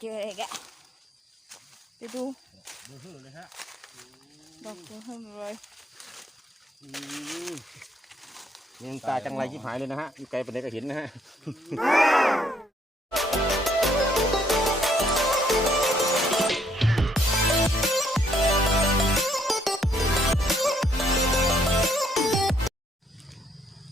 เจออะไรกะไปดูเบอร์เฮือเลยฮะดอกเบอร์เริ่มเลยยังตาจังไรชิบหายเลยนะฮะอยู่ไกลไปไหนก็เห็นนะฮะ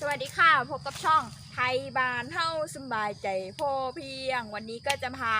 สวัสดีค่ะ พบกับช่องไทยบานเท่าสำบายใจพอเพียง วันนี้ก็จะพา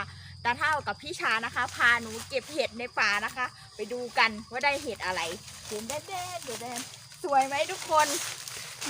ตาเท่ากับพี่ชานะคะ พาหนูเก็บเห็ดในป่านะคะ ไปดูกันว่าได้เห็ดอะไรเห็นแดนๆเดี๋ยวแดนสวยไหมทุกคน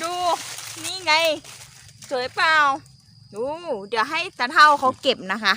ดูนี่ไง สวยเปล่าดูเดี๋ยวให้ตาเท่าเขาเก็บนะคะ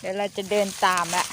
เดี๋ยวเราจะเดินตามละ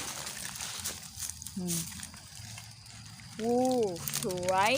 อืมวู้สวย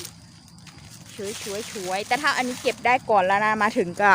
ช่วยช่วยช่วยแต่ถ้าอันนี้เก็บได้ก่อนแล้วนะมาถึงก็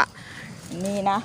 นี่นะ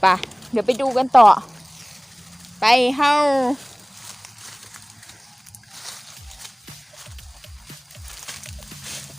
ไปเดี๋ยวไปดูกันต่อ เฮ้า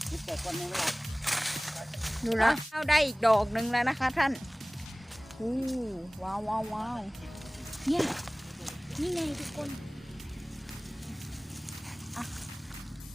คิดแต่คนนี้ไม่ได้ดูนะเข้าได้อีกดอกหนึ่งแล้วนะคะท่านอู้ว้าวว้าวว้าวเนี่ยนี่ไงทุกคนอะ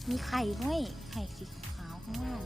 มีไข่ด้วย ไข่สีขาวข้างล่าง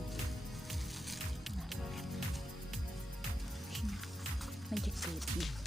มันจะเกิดอีกใ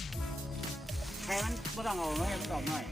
ครมันไม่ต้องเอาไม่มันดอกหน่อย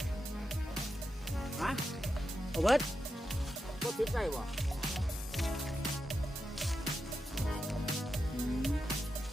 ฮะเอาเบิร์ดก็ติดได้บ่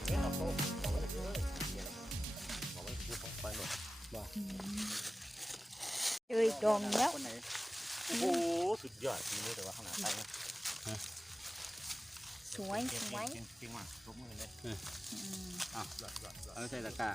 เห็นเอาโต๊ะเอาไว้เลยเอาไว้คือของไปหมดเจออีกดอกหนึ่งแล้วคนไหนโอ้โหสุดยอดจริงเลยแต่ว่าข้างหน้าไปนะสวยสวยจริงจริงว่ะทุกมือเลยอืมอะยอดยอดยอดเอาใส่ตะกร้า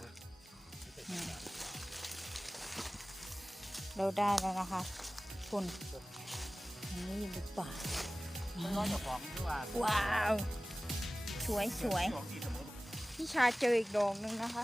เราได้แล้วนะคะคุณอันนี้อยู่ในป่ามันร้อนจากของด้วยว่าว้าว สวยสวยพี่ชาเจออีกดอกหนึ่งนะคะ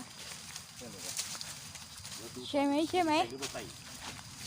ใช่ไหมใช่ไหมหรือบ่ใส่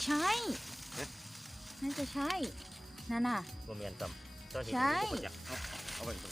ใช่น่าจะใช่ นั่นน่ะบ่แม่นจำเจ้าเห็นใช่บ่อยากเอาเอาไปดู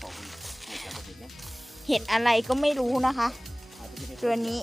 ของมันไม่จำบ่เห็นนะเห็ดอะไรก็ไม่รู้นะคะอาจจะเป็นตัวนี้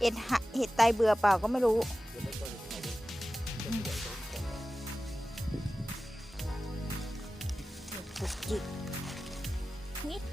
เห็ดหะเห็ดไตเบื่อเปล่าก็ไม่รู้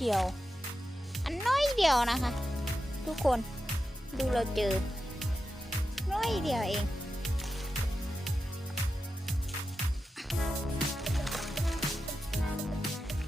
เดียว อันน้อยเดียวนะคะ ทุกคนดูเราเจอ น้อยเดียวเอง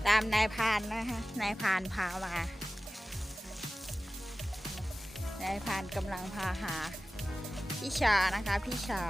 ตามนายพานนะคะนายพานพามานายพานกำลังพาหาพี่ชานะคะพี่ชา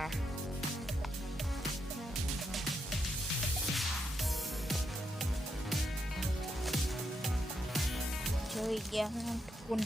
ออีกแล้วนะทุกคน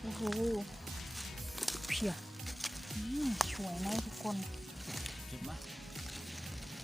โอ้โหเพียอืมสวยนะทุกคนเห็นไหม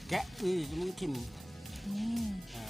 แกะอือมันทิ่มอืมอ่า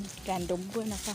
มีการดมด้วยนะคะ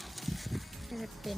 ก็จะเป็น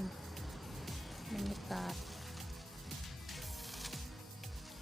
บรรยากาศ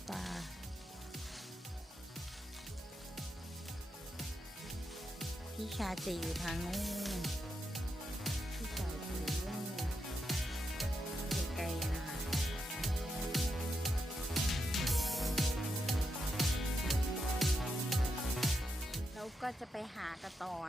ป่าพี่ชาจะอยู่ทางนู้น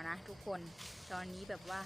นะทุกคนตอนนี้แบบว่า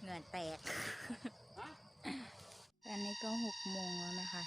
เหงื่อแตก ตอนนี้ก็หกโมงแล้วนะคะ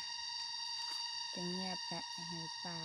จะเงียบและหายป่า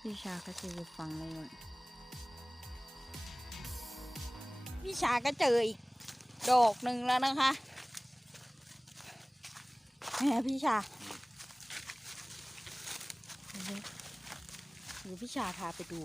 พี่ชาก็จะอยู่ฝั่งนู้นพี่ชาก็เจออีกดอกหนึ่งแล้วนะคะแหมพี่ชาเดี๋ยวพี่ชาพาไปดู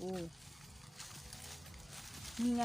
อู้นี่ไง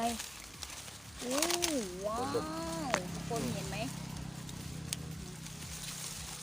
โอ้ว้าวคนเห็นไหม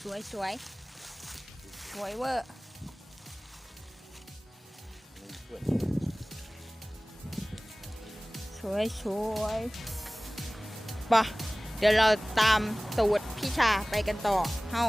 สวยสวยสวยเวอร์สวยสวยปะเดี๋ยวเราตามตูดพี่ชาไปกันต่อ เฮ้า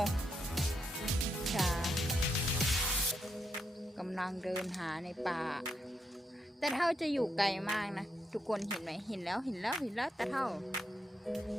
ลังเดินหาในป่า แต่เท่าจะอยู่ไกลมากนะทุกคนเห็นไหมเห็นแล้วเห็นแล้วเห็นแล้วแต่เท่า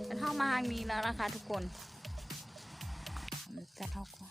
จะเข้ามาทางนี้แล้วนะคะทุกคนมันจะเท่ากัน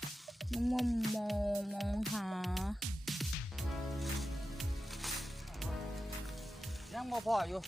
มองมองมองหายังบ่พออยู่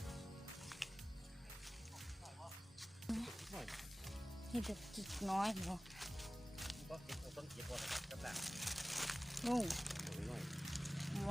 ที่เด็กจิกน้อยเนาะก็เก็บต้นเก็บบ่ได้กำลังนู่นน้อย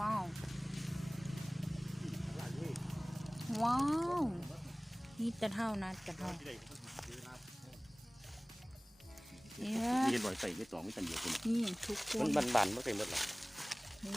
ว้าวๆหลานนี่ว้าว นี่จะเท่านะจะเท่าที่ได้ก็ซื้อนะเนี่ยมีบ่อยใส่ไปสองไม่ตันเดียวคุณนี่ทุกคมันนบานๆบ่เป็นหมดหรอกนี่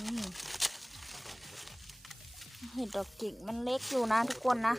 เห็ดดอกจิกมันเล็กอยู่นะทุกคนนะ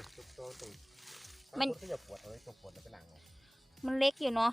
มันก็อย่าปวดเอาไว้ตัวปวดแล้วไปล้างเอามันเล็กอยู่เนาะ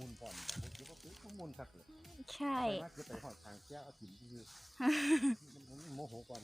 มุนก่อนเด็กก็คือมุนคักเลยใช่ ไปว่าเก็บไปหอดทางเจ้าเอาถิ่นคือมันโมโหก่อน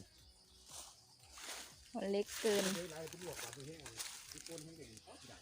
มันเล็กเกิน เฮ้ยไรเป็นหลวกก่อนที่แห้งที่ก้นให้เด็กใหญ่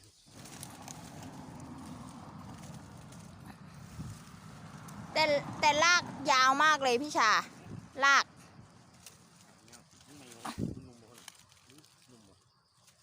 แต่แต่ลากยาวมากเลยพี่ชา ลาก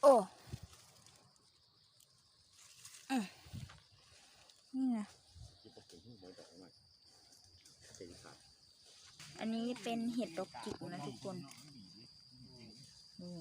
โอ้ นี่นะอันนี้เป็นเห็ดดอกจิกนะทุกคนนี่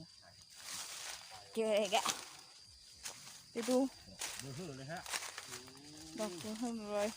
เจออีกอะไปดูเบื่อเลยฮะดอกเจอเพิ่มเลย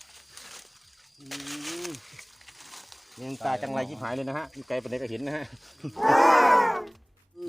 ยังตาจังไรชิบหายเลยนะฮะอยู่ไกลไปไหนก็เห็นนะฮะ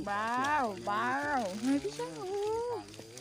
บ้าวบ้าวเฮ้ยพี่ชาโ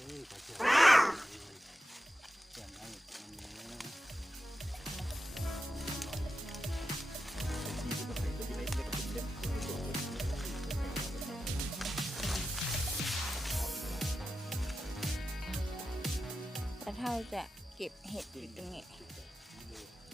เท่าจะเก็บเห็ดอยู่ตรงนี้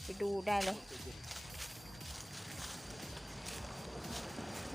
ไปดูได้เลย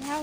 เท่า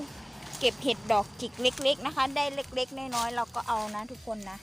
เก็บเห็ดดอกจิกเล็ก ๆ นะคะ ได้เล็ก ๆ น้อยๆเราก็เอานะทุกคนนะ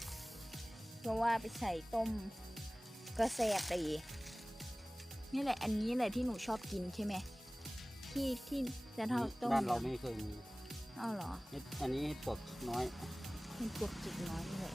เพราะว่าไปใส่ต้มก็แซ่บดีนี่แหละอันนี้แหละที่หนูชอบกินใช่ไหมที่ที่จะเท่าต้มบ้านเราไม่เคยมีเอาเหรอเฮ็ดอันนี้เฮ็ดปวดน้อยเป็นพวกจิกน้อยนี่แหละ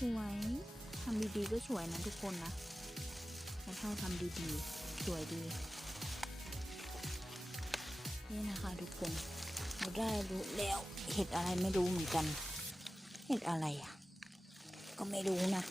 สวยทำดีๆก็สวยนะทุกคนนะแต่ถ้าทำดีๆ สวยดี นี่นะคะทุกคนเราได้รู้แล้วเห็ดอะไรไม่รู้เหมือนกัน เห็ดอะไรอะ ก็ไม่รู้นะ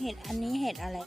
เห็ดอันนี้เห็ดอะไร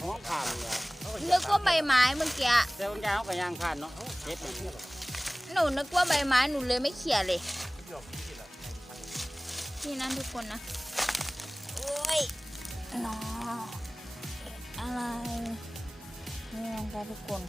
ห้องผ่านเลยนึกว่าใบไม้เมื่อกี้แต่วันยาวก็ยางผ่านเนาะเฮ็ดนี่หนูนึกว่าใบไม้หนูเลยไม่เขี่ยเลยนี่นะทุกคนนะโอ้ยนออะไรนี่นะคะทุกคน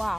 ว้าว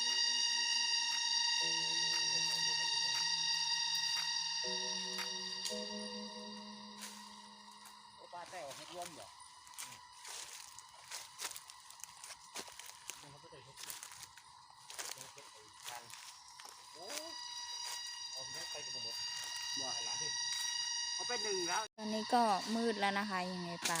เอาไปหนึ่งแล้ว ตอนนี้ก็มืดแล้วนะคะยังไงป่า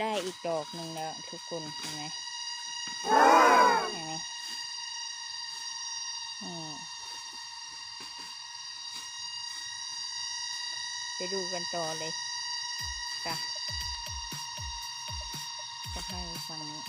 ได้อีกดอกหนึ่งแล้วทุกคนเห็นไหมเห็นไหมไปดูกันต่อเลยไปจะให้ฟังนี้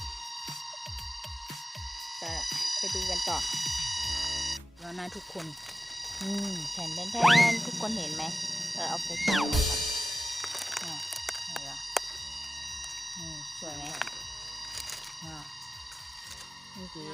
จะไปดูกันต่อแล้วนะทุกคน อืมแทนแทนแทนทุกคนเห็นไหมเราเอาไปใส่มาครับอ่าเห็นปะอืมสวยไหมอ่านี่คือเห็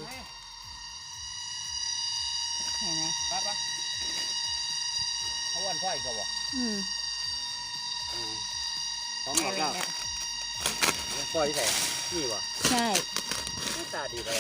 นไหมไปปะเอาวันพ่ออีกก็บอกอืมสองอะดอกไรแล้วเนี่ยปล่อยใส่นี่บ่ใช่ตาดีเลย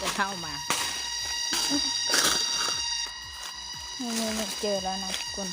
จะเข้ามานี่นี่นี่เจอแล้วนะทุกคน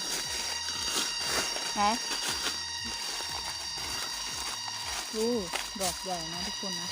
นะดูดอกใหญ่นะทุกคนนะ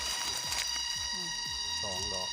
สองดอก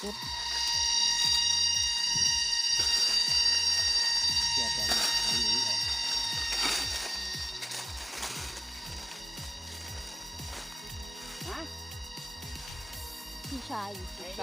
ปุ๊บ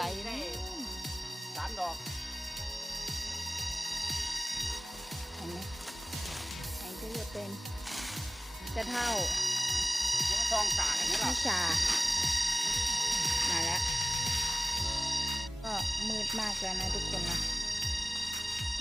ายอยู่ได้สามดอกเห็นไหมอันนี้ก็จะเป็นจะเท่านก็ซองตากันนี่หรอพี่ชา มาแล้ว ก็มืดมากแล้วนะทุกคนนะ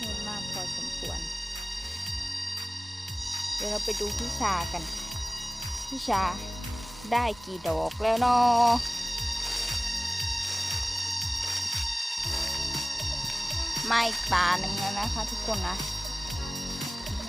มืดมากพอสมควร เดี๋ยวเราไปดูพี่ชากันพี่ชาได้กี่ดอกแล้วเนาะ ไม่อีกตาหนึ่งแล้วนะคะ ทุกคนนะ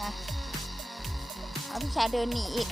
นะเอาพี่ชายเดินหนีอีก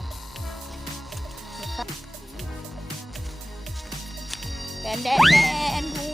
แดนแดนแดนฮู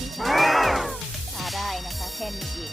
พี่ชาชาได้นะคะแค่นี้เอง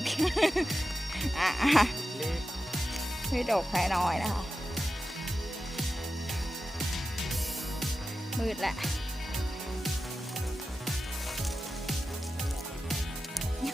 อะอะเล็กไม่ดกแพ้น้อยนะคะ มืดแหละ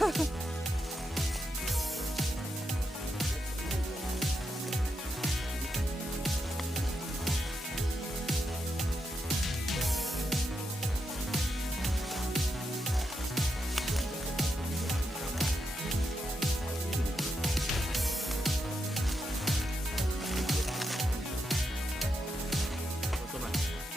ตัว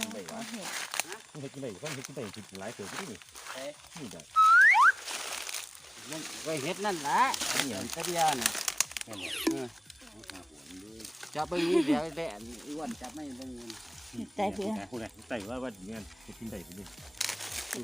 เห็นมันเฮ็ดจังได๋ก็เฮ็ดจังได๋สิหลายเติบอยู่นี่นี่ได้มันไว้เฮ็ดนั่นละอันนี้กระเดียน่ะเออจับไปนี่เดี๋ยวได้อันอ้วนจับไม่เบิ่งใจเบื่อผู้ใดใส่ว่าว่าดีงานเฮ็ดจังได๋สินี่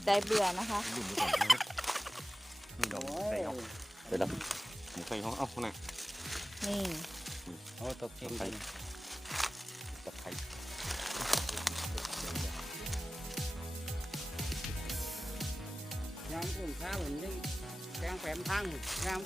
ใจเบื่อนะคะรุ่นนี้ก่อนะครับนี่ดอกใส่เอาใส่ดอกหมูใส่เอาเอาข้างหน้านี่โอ้ตกเก่งไปามกุ้งข้าวเหมือนยังแกงแปมทางยาม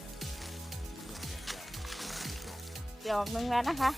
ดอกหนึงแล้วนะคะ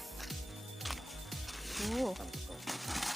ดู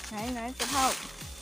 ไหนไหนจะเท่า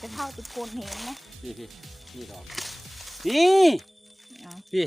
จะเท่าตุกคนเห็นไหมพี่พี่พี่ดอกนี่เอาพี่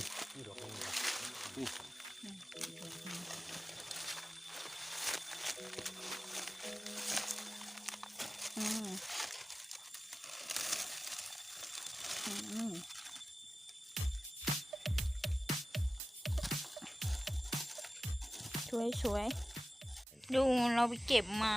วยช่วย ดูเราไปเก็บมา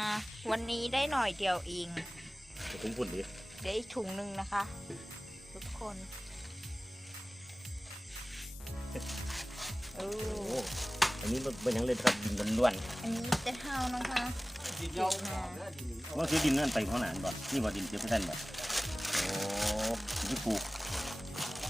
วันนี้ได้หน่อยเดียวเองจะถุงพุ่นดิเดี๋ยวอีกถุงหนึ่งนะคะ ทุกคนเอโอ้ออันนี้มันเป็นหยังเลยครับดินล้วนอันนี้จะเท่านะคะดินยาวดอกเด้อดินๆว่าคือดินนั่นไปข้างหน้าบ่นี่บ่ดินเก็บไปซั่นบ่โอ้ที่ปลูก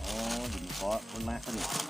โอ้ดินเพาะต้นไม้ต้นนี้เป็น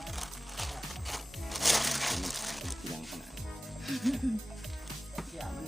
เสียมัน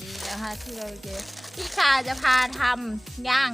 ดีแล้วค่ะที่เราเจอพี่ชาจะพาทำย่าง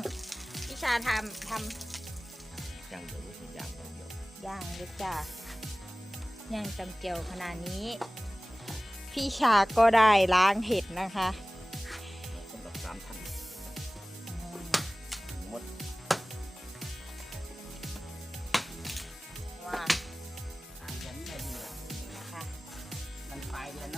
พี่ชาทำทำย่างเดียวย่างเดียวย่างเลยจ้ะย่างจำเจียวขนาดนี้ พี่ชาก็ได้ล้างเห็ดนะคะ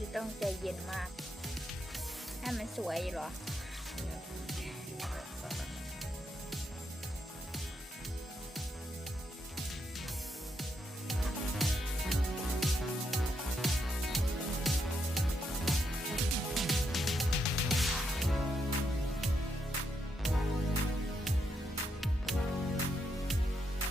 ที่ต้องใจเย็นมาก ให้มันสวยเหรอ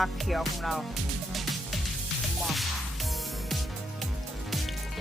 าเขียวของเราว้าว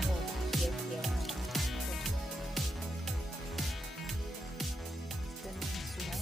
โอ้เขียวเขียวเป็นสวย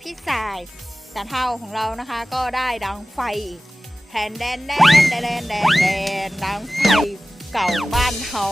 พี่สายตาเท่าของเรานะคะ ก็ได้ดังไฟแทนแดนแดนแดนแดนแดนแดนดังไฟเก่าบ้านเฮา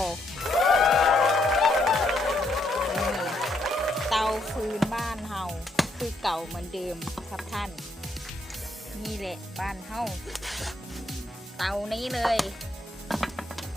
คือเก่าเหมือนเดิมครับท่าน นี่แหละบ้านเฮาเตานี้เลย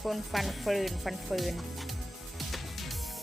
คนฟันฟืนฟันฟืน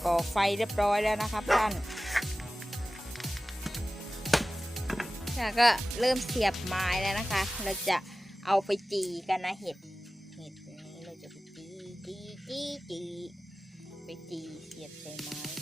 ก่อไฟเรียบร้อยแล้วนะครับท่านแล้วก็เริ่มเสียบไม้แล้วนะคะ เราจะเอาไปจีกันนะเห็ด เห็ดนี้เราจะไปจีจีจีจีไปจีเสียบใส่ไม้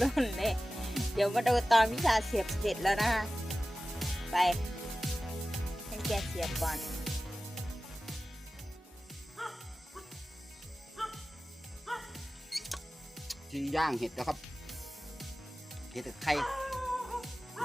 รุ่นเลยเดี๋ยวมาดูตอนวิชาเสียบเสร็จแล้วนะคะ ไปให้แกเสียบก่อนจีย่างเห็ดนะครับ เห็ดไข่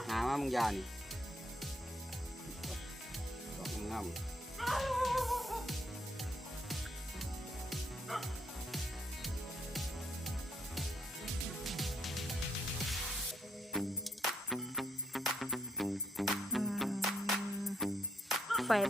หามามึงยานี่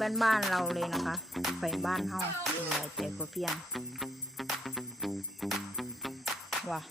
บ้านๆเราเลยนะคะ ไฟบ้านเฮาเป็นไรใจกว่าเพียงว่ะ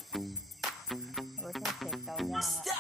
รสชาติเสร็จเตาย่าง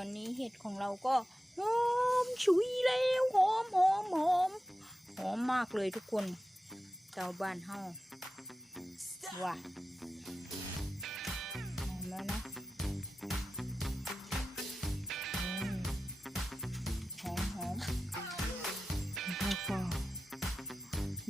ตอนนี้เห็ดของเราก็หอมฉุยแล้วหอมหอมหอมหอมมากเลยทุกคนเตาบ้านเฮาว่ะหอมแล้วนะอืมหอมหอมแล้วก็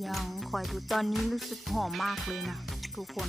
ยังคอยดูตอนนี้รู้สึกหอมมากเลยนะทุกคน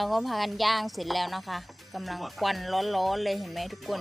เราก็พากันย่างเสร็จแล้วนะคะกำลังควันร้อนๆเลยเห็นไหมทุกคน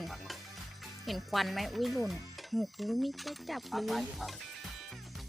เห็นควันไหมอุ้ยหล่นหกลูกนี่จะจับตักเลหลายยอยู่ครับ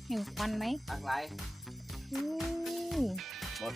เห็นควันไหมตักหลายอู้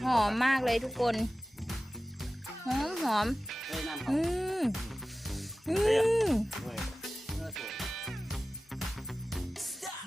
หอมมากเลยทุกคนหอมหอมเอ้ยน้ำเขาอืมอืมเนื้อสวย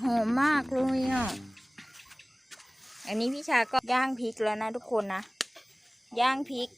หอมมากเลยอะ อันนี้พี่ชาก็ย่างพริกแล้วนะทุกคนนะ ย่างพริก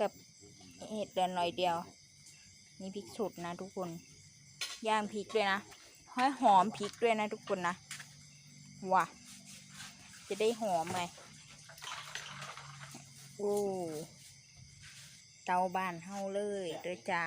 กับเห็ดเดือนหน่อยเดียวนี่พริกสดนะทุกคน ย่างพริกด้วยนะให้หอมพริกด้วยนะทุกคนนะว่ะจะได้หอมไงโอ้เตาบ้านเฮาเลยเด้อจ้า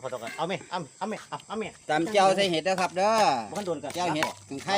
พอต้องกันเอาไหมเอาเอาไหมเอาเอาไหมตำเจียวใส่เห็ดนะครับเด้อบ้านโดนกันเจียวเห็ดถึงไข่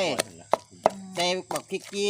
ใส่บักพริกกี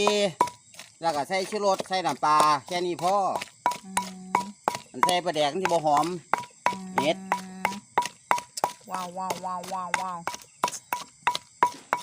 แล้วก็ใส่ชูรสใส่น้ำปลาแค่นี้พออืมอันใส่ปลาแดกมันจะบ่หอมเห็ด ว้าวว้าวว้าวว้าวว้าว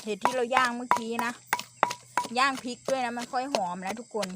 เห็ดที่เราย่างเมื่อกี้นะ ย่างพริกด้วยนะมันค่อยหอมนะทุกคน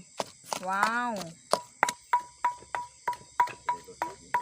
ว้าว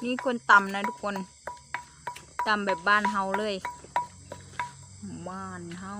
นี่คนตำนะทุกคนตำแบบบ้านเฮาเลยว้าวบ้านเฮา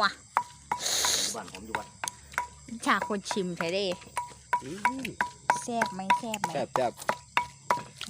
ว่ะ บ้านผมอยู่บ้านชาคนชิมใช่ดิอืมแซ่บไหมแซ่บไหมแซ่บแซ่บ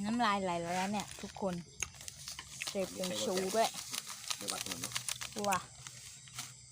น้ำลายไหลแล้วเนี่ย ทุกคนเสร็จเป็นชูด้วยในบ้านผมเนาะว่ะ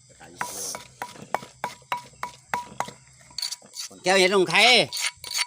จะขายอยู่ที่แก้วเห็ดของใคร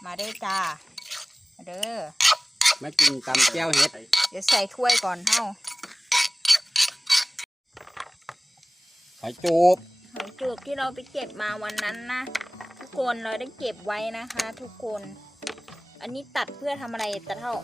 มาเด้อจ้ามาเด้อมากินตำแก้วเห็ด เดี๋ยวใส่ถ้วยก่อนเฮ้าหอยจูบ หอยจูบที่เราไปเก็บมาวันนั้นนะ ทุกคนเราได้เก็บไว้นะคะ ทุกคน อันนี้ตัดเพื่อทำอะไรตะเท่า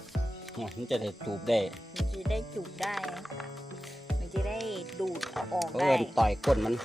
อ๋อมันจะได้จูบได้มันจะได้จูบได้นะมันจะได้ดูดเอาออกเขาได้เอินต่อยก้นมัน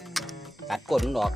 อืมกัดก้นมันออก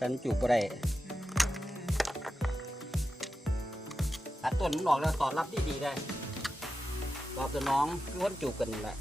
ฉันจูบก็ได้กัดต้นมันออกแล้วตอนรับดีๆได้ตอบตัวน้องคือคนจูบกันนั่นแหละ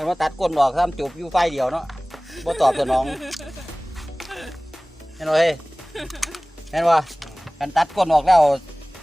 ใครว่าตัดก้นออกทำจูบอยู่ไฟเดียวเนาะบ่ตอบตัวน้องเห็นบ่เฮ้ยเห็นบ่กันตัดก้นออกแล้ว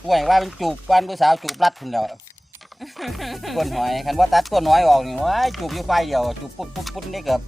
ป่วยว่ามันจูบบ้านผู้สาวจูบรัดพุ่นแล้วก้นหอยคันว่าตัดก้นหอยออกนี่ว้ายจูบอยู่ไฟเดียวจูบปุ๊บปุ๊บปุ๊บได้เกือบ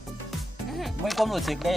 ไม่ความรู้สึกเด้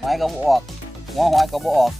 หอยก็บ่ออกหัวหอยก็บ่ออก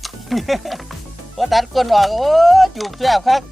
ว่าตัดก้นออกโอ้จูบแซ่บคัก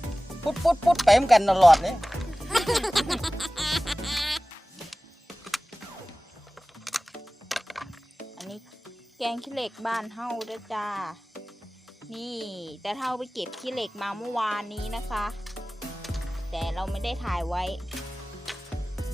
ปุ๊บปุ๊บปุ๊บไปเหมือนกันตลอดเลย แกงขี้เหล็กบ้านเฮาด้อจ้า นี่แต่เท่าไปเก็บขี้เหล็กมาเมื่อวานนี้นะคะ แต่เราไม่ได้ถ่ายไว้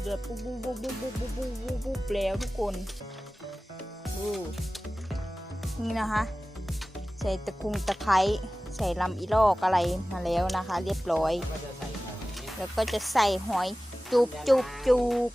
เดือดปุ๊บปุ๊บปุ๊บปุ๊บปุ๊บปุ๊บปุ๊บปุ๊บปุ๊บแล้วทุกคนดูนี่นะคะ ใส่ตะกุงตะไคร้ใส่ลำอีลอกอะไรมาแล้วนะคะ เรียบร้อย แล้วก็จะใส่หอยจูบจูบจูบ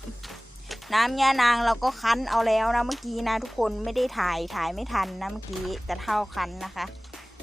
น้ำยานางเราก็คั้นเอาแล้วนะเมื่อกี้นะทุกคนไม่ได้ถ่ายถ่ายไม่ทันนะเมื่อกี้แต่เท่าคั้นนะคะ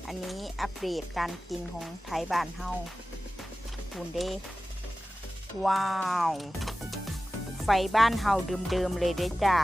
อันนี้อัปเดตการกินของไทยบ้านเฮาคุณเด้ว้าว ไฟบ้านเฮาเดิมๆเลยเด้จ้า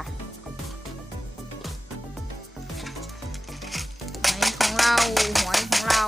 หอยของเราหอยของเรา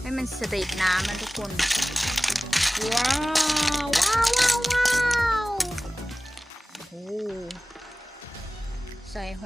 ให้มันสดิดน้ำนะทุกคน ว้าว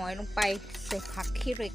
อยลงไปใส่ผักขี้เหล็ก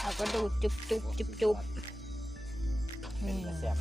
แล้วก็ดูจุบจุบจุบจุบอืมแซ่บ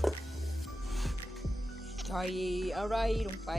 ใส่อะไรลงไป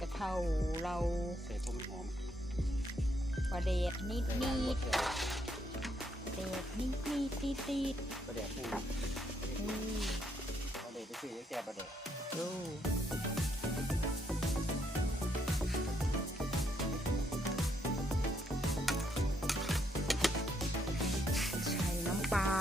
กระเท่าเราใส่ต้มหอมประเดดนิดนิดเดดนิดนิดนิดนิดประเดี๋ยวพูดอืมประเดี๋ยวไปซื้อแซ่บประเดี๋ยวดู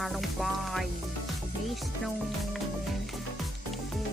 ลาลงไปนิดหนึงอู้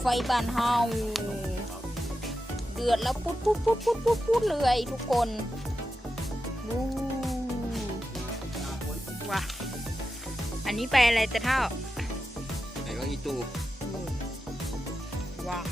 ไฟบานเฮาเดือดแล้วปุ๊ดปุ๊ดปุ๊ดปุ๊ดปุ๊ดปุ๊ดเลยทุกคนดูว้าอันนี้ไปอะไรแต่เท่าใส่ก็อีตูว้าว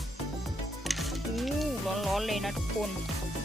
อู้ร้อนๆเลยนะทุกคน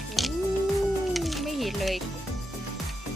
อู้ไม่เห็นเลย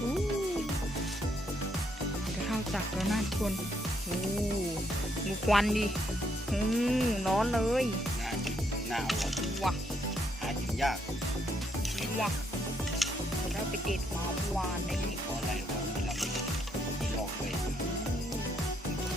อู้ จะเข้าจักแล้วนะทุกคนอู้ดูควันดิอู้ร้อนเลยหน้าอร่อยว้าหากินยากว้าเราไปเด็ดมาเมื่อวานในนี้เพราะอะไรเพราะมันรับกินหลอกเลย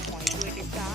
หอยด้วยเลยจ้า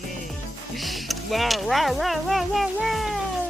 เย้ว้าวว้าวว้าวว้าวว้าวว้าว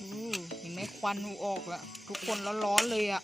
อู้เห็นไหมควันอูออกแล้ว ทุกคนร้อนๆเลยอะ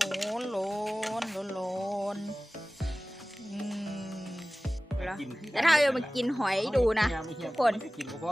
ร้อนร้อนร้อนร้อนอืมแล้วแต่ถ้าเรามากินหอยดูนะทุกคน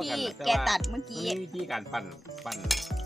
ที่แกตัดเมื่อมันกี้มีวิธีการปั้นปั้น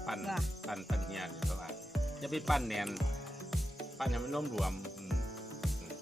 ปั้นว่ะปั้นปั้นเฮียเนี่ยเพราะว่าจะไปปั้นแนนปั้นให้มันนุ่มรวมอืมอืม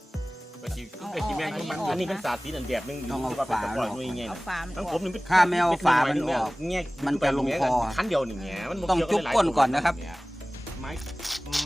ก็จีก็จีแม่งก็มันอันนี้เป็นศาสตร์สีแบบนึงอยู่ว่าเป็นตะกอนด้วยไงเอาฝามนทั้งอผอกมนี่เป็นถ้าไม่เอาฝามันออกเงี้ยมันจะลงคอขั้นเดียวหนึ่งเงี้ยมันต้องจุ๊บก้นก่อนนะครับ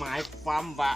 หมายหมายความว่า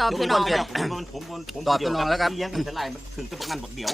ตอบสนองเดี๋ยวผมผมผมผมตอบสนองแล้วครับเลี้ยงกันเท่าไหร่มันถึงจะบักนั่นบักเดียว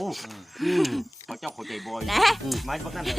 อืมพระเจ้าเขาใจบอยนะไม้บักนั่นเลย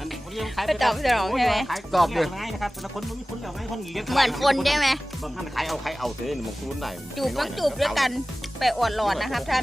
อันนี้เลี้ยงขายไปตอบสนองใช่ไหมขายตอบดิง่ายนะครับแต่ละคนมันมีคนแล้วง่ายคนเลี้ยงเหมือนคนใช่ไหมบางท่านขายเอาขายเอาเถอะมันคุ้นได้จูบต้องจูบด้วยกันไปอวดหลอดนะครับท่าน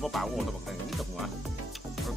พูดเปล่าๆโอ้ตะบักแต่งตะหัว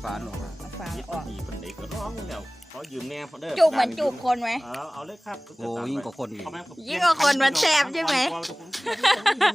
ฝาหนอเอาฝาเย็ดออกดีคนเด็กก็ร้องแล้ว ขอยืมแน่พอเด้อจูบเหมือนจูบคนไหม เอาเอาเลยครับโอ้ยิ่งกว่าคนอีก ยิ่งกว่าคนมันแสบใช่ไหม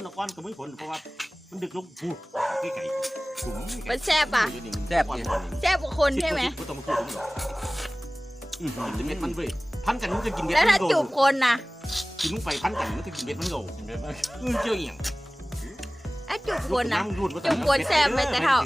ละก้อนก็ไม่ผลเพราะว่ามันดึกลงพูดไก่มันแซ่บอะแซ่บกว่าคนใช่ไหม ก็ต้องมาพูดถึงหรอกจะเม็ดมันเว้ยพันกันมันจะกินเม็ดแล้วมัถ้านโกจูบคนนะกินลงไปพันกันมันจะกินเม็ดมันโกเออเจ้าเอียงไอ้จูบคนนะรูดจุ่มคนแซ่บไหมแต่เท่า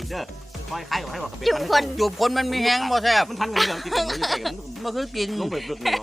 คอยคล้ายกับให้ว่าจูบคน จูบคนมันมีแห้งบ่แซ่บมันพันกันเรื่องที่กันมันใส่กันมันคือกินลงไปเบิกเลย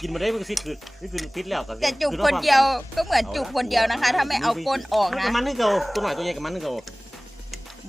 กินมาได้มันสิคือนี่คือพิษแล้วแต่จูบคนเดียวก็เหมือนจูบคนเดียวนะคะ ถ้าไม่เอาก้นออกนะมันนึกเอาตัวหน่อยตัวใหญ่กับมันนึกเอา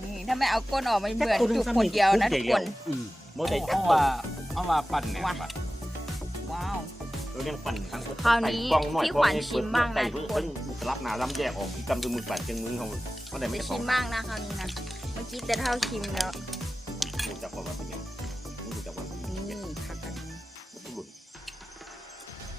นี่ถ้าไม่เอาก้นออกมันเหมือนจูบคนเดียวนะทุกคนอืมโมได้จัเอาบว่าเอาว่าปั่นเนี่ยว้าว้าว เราเรียกปั่นทั้งคราวนี้พี่ขวัญชิมบ้างนะทุกคนรับหนาลำแยกออกที่กำจมูกปัดเชียงมือเขาก็ได้ไปไม่ชิมบ้างนะคราวนี้นะ เมื่อกี้แต่เท่าชิมแล้วดูจากความเป็นยังดูจากความเป็นนี่ยังผักกันหลุด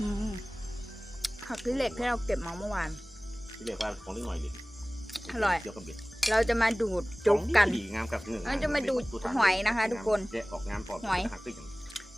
อืมผักที่เหล็กที่เราเก็บมาเมื่อวานที่เรียกว่าของนิดหน่อยเด็ดเกี่ยวกับเบ็ดเราจะมาดูดจุกกันงามกับเนื้อเราจะมาดูหอยนะคะ ทุกคนแยกออกงามปลอด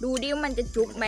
ดูดิว่ามันจะจุกไหม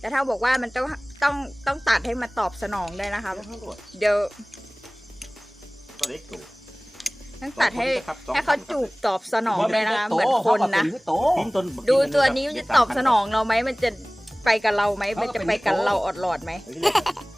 แต่ถ้าบอกว่ามันต้องต้องต้องตัดให้มาตอบสนองด้วยนะคะเดี๋ยวก็เล็กตัวต้องตัดให้ให้เขาจูบตอบสนองเลยนะคะเหมือนคนนะโตดูตัวนี้มันจะตอบสนองเราไหมมันจะไปกับเราไหมมันจะไปกับเราอดหลอดไหม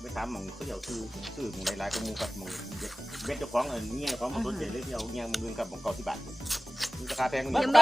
ไปถามมองเขาเดี๋ยวซื้อซื้อมองหลายๆก็มูกับมองเบ็ดเจ้าของเออเงี้ยของมันต้นเด็ดเลยที่เอาเงี้ยมองเงินกับมองเก่าที่บาทราคาแพงยังไ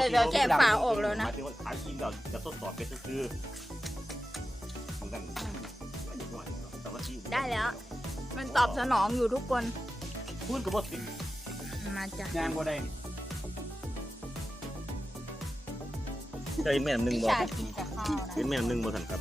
ม่แกะฝาออกแล้วนะขายกินเราจะทดสอบเป็นคือ เหมือนกันได้แล้ว มันตอบสนองอยู่ทุกคนพูดกับว่าสิมาจ้ะย่างบ่ได้ได้แม่หนึ่งพี่บ่ชากินแต่ข้าวนะเป็นแม่หนึ่งบ่ทันครับ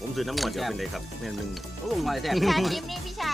ผมซื้อน้ำมันเดี๋ยวเป็นไรครับแม่หนึ่งโอ้มาแซ่บพี่ชาชิมนี่พี่ชา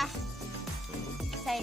ใส่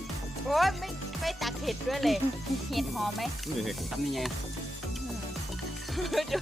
โอ้ยไม่ไม่ตักเห็ดด้วยเลย เห็ดหอมไหมนี่ไงทำยังไงอืมดู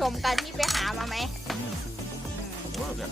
ชมกันที่ไปหามาไหมอืมว่าแบบ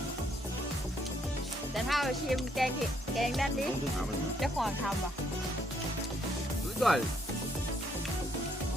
แต่ถ้าเราชิมแกงเห็ดแกงด้านนี้ผมถึงหามันเจ้าของทำอะสุดยอด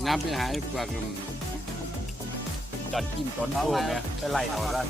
น้ำไปหายปากจอดจิ้มจนโตเนี่ยไปไล่ออกแล้ว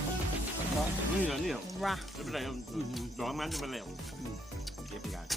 นี่เหรอนี่เหรอว้าไม่เป็นไรร้อนมันจะเป็นแล้วเชฟงาน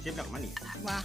เชฟดักมันนี่ว้า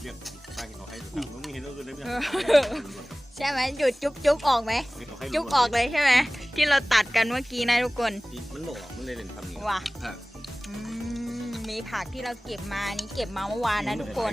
เรียก ป้ากินเขาให้ดูมึงไม่เห็นเราเลยไม่ใช่ไหมหยุดจุ๊บจุ๊บออกไหมจุ๊บออกเลยใช่ไหมที่เราตัดกันเมื่อกี้นะทุกคนมันหลอกมันเลยเล่นทำนี่ว้าอืมมีผักที่เราเก็บมานี่เก็บมาเมื่อวานนะทุกคน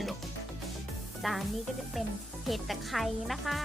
จานนี้ก็จะเป็นเห็ดตะไคร้นะคะ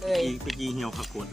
เลยไปกีเหี่ยวผักกด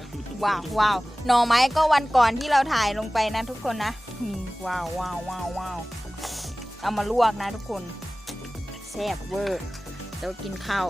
ว้าวว้าวหน่อไม้ก็วันก่อนที่เราถ่ายลงไปนะทุกคนนะอืมว้าวว้าวว้าวว้าวเอามาลวกนะทุกคนแซ่บเวอร์ จะกินข้าว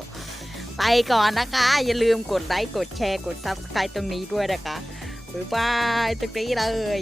ไปก่อนนะคะ อย่าลืมกดไลค์กดแชร์กดซับสไครต์ตรงนี้ด้วยนะคะบ๊ายบายตรงนี้เลย